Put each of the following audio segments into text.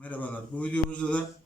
Merhabalar. Bu videomuzda da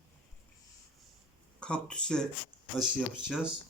kaktüse aşı yapacağız.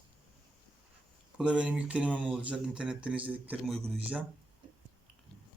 Bu da benim ilk denemem olacak. İnternetten izlediklerimi uygulayacağım.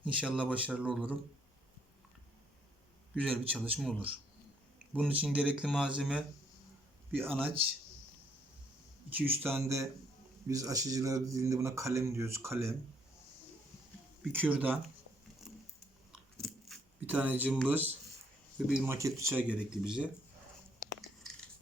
İnşallah başarılı olurum. Güzel bir çalışma olur. Bunun için gerekli malzeme bir anaç, 2-3 tane de biz aşıcılar dilinde buna kalem diyoruz. Kalem. Bir kürdan. Bir tane cımbız ve bir maket bıçağı gerekli bize.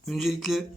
Öncelikle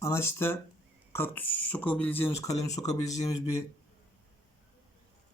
anaçta kaktüs sokabileceğimiz, kalem sokabileceğimiz bir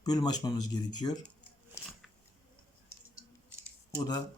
bölüm açmamız gerekiyor. O da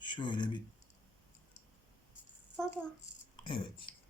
şöyle bir Baba. evet.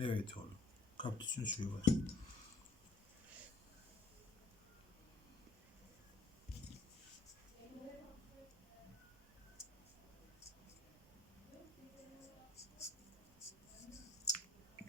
Evet oğlum. Kaktüsün suyu var.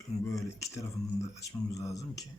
Bunu böyle iki tarafından da açmamız lazım ki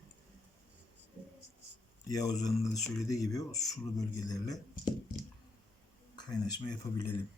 Yavuz Han'ın da söylediği gibi o sulu bölgelerle kaynaşma yapabilelim.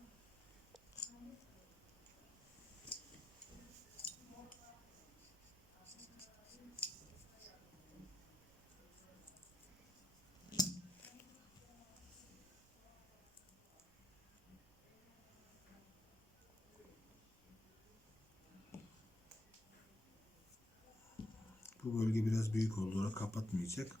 Bu bölge biraz büyük oldu. Orası kapatmayacak.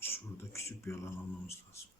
Şurada küçük bir alan almamız lazım.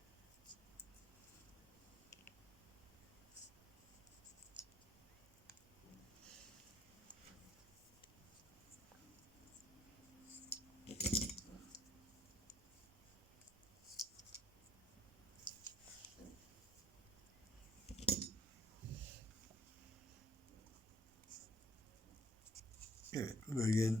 Evet, bu bölgenin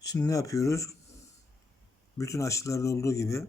Şimdi ne yapıyoruz? Bütün aşılarda olduğu gibi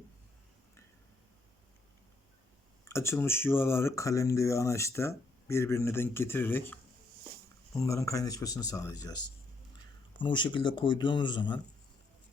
açılmış yuvaları kalemde ve anaçta birbirine denk getirerek bunların kaynaşmasını sağlayacağız. Bunu bu şekilde koyduğumuz zaman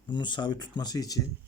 bunun sabit tutması için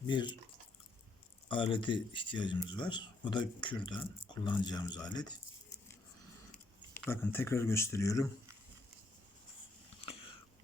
bir alete ihtiyacımız var. O da kürdan kullanacağımız alet. Bakın tekrar gösteriyorum.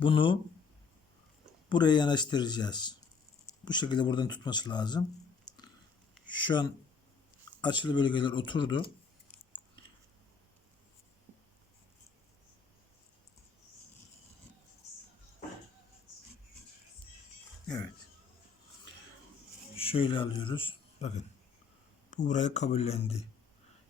Bunu buraya yanaştıracağız. Bu şekilde buradan tutması lazım. Şu an açılı bölgeler oturdu. Evet. Şöyle alıyoruz. Bakın. Bu buraya kabullendi.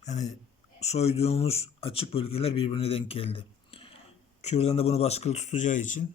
Yani soyduğumuz açık bölgeler birbirine denk geldi. Kürdan da bunu baskılı tutacağı için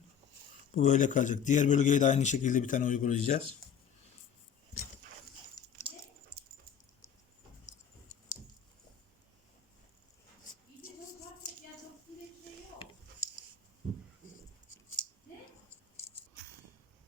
bu böyle kalacak. Diğer bölgeye de aynı şekilde bir tane uygulayacağız.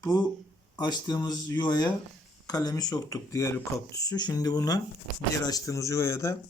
Bu açtığımız yuvaya kalemi soktuk diğer kaktüsü. Şimdi buna diğer açtığımız yuvaya da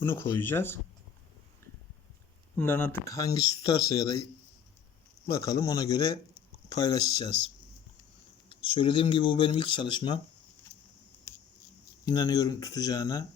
bunu koyacağız. Bunların artık hangisi tutarsa ya da bakalım ona göre paylaşacağız. Söylediğim gibi bu benim ilk çalışmam. İnanıyorum tutacağına.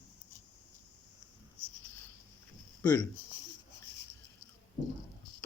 Buyurun.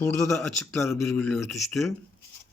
Burada da açıklar birbiriyle örtüştü.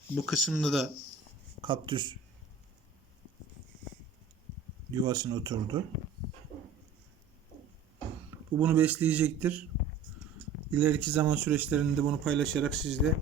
Bu kısımda da kaktüs yuvasına oturdu. Bu bunu besleyecektir. İleriki zaman süreçlerinde bunu paylaşarak sizle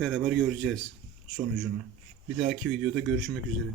beraber göreceğiz. sonucunu. Bir dahaki videoda görüşmek üzere.